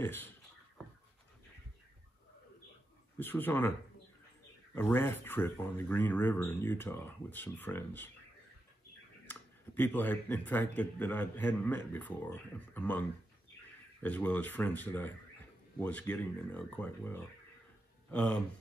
Yes. This was on a, a raft trip on the Green River in Utah with some friends. People, I, in fact, that, that I hadn't met before, among, as well as friends that I was getting to know quite well. Um,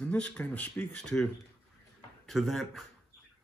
and this kind of speaks to to that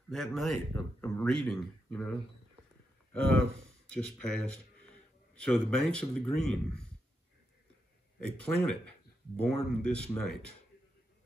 that night of, of reading, you know, uh, just past. So the banks of the green, a planet born this night,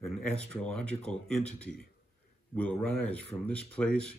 an astrological entity, will rise from this place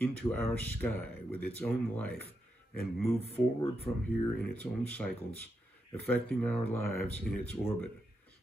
into our sky with its own life and move forward from here in its own cycles, affecting our lives in its orbit,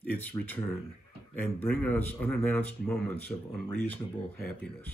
its return, and bring us unannounced moments of unreasonable happiness.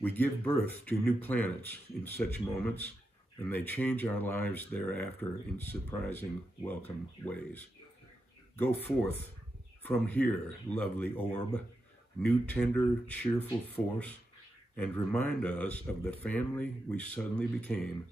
We give birth to new planets in such moments, and they change our lives thereafter in surprising, welcome ways. Go forth from here, lovely orb, new, tender, cheerful force, and remind us of the family we suddenly became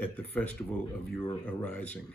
at the festival of your arising.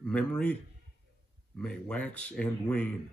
Memory may wax and wane,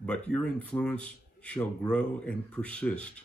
but your influence shall grow and persist,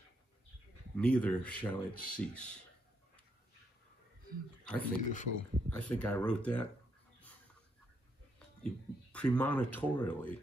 neither shall it cease. I think, Beautiful. I think I wrote that premonitorily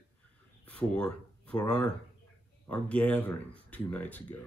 for for our our gathering two nights ago.